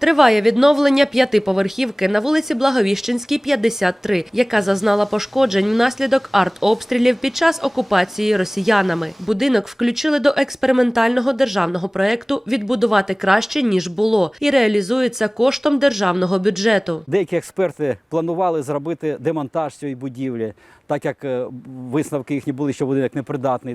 Триває відновлення п'ятиповерхівки на вулиці Благовіщенській, 53, яка зазнала пошкоджень внаслідок артобстрілів під час окупації росіянами. Будинок включили до експериментального державного проекту Відбудувати краще ніж було і реалізується коштом державного бюджету. Деякі експерти планували зробити демонтаж цієї будівлі, так як е, висновки їхні були, що будинок непридатний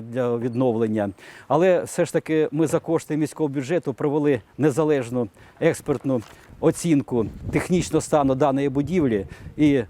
для відновлення. Але все ж таки ми за кошти міського бюджету провели незалежну експертну оцінку технічного стану даної будівлі, і е,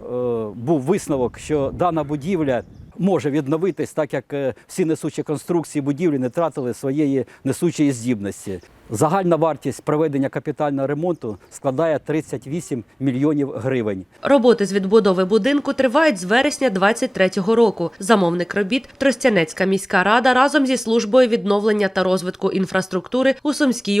був висновок, що дана будівля. Може відновитись, так як е, всі несучі конструкції будівлі не тратили своєї несучої здібності. Загальна вартість проведення капітального ремонту складає 38 мільйонів гривень. Роботи з відбудови будинку тривають з вересня 23-го року. Замовник робіт Тростянецька міська рада разом зі службою відновлення та розвитку інфраструктури у Сумській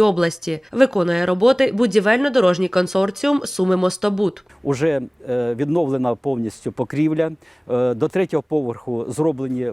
області. Виконує роботи будівельно-дорожній консорціум Суми Мостобуд. Уже е, відновлена повністю покрівля. Е, До третього поверху зроблені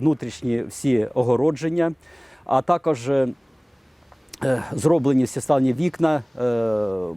внутрішні всі огородження, а також е, зроблені всі вікна, е,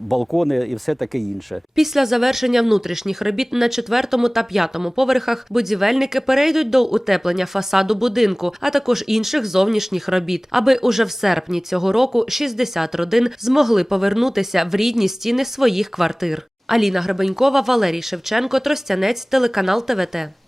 балкони і все таке інше. Після завершення внутрішніх робіт на четвертому та п'ятому поверхах будівельники перейдуть до утеплення фасаду будинку, а також інших зовнішніх робіт, аби уже в серпні цього року 60 родин змогли повернутися в рідні стіни своїх квартир. Аліна Гребенькова, Валерій Шевченко, Тростянець, телеканал ТВТ.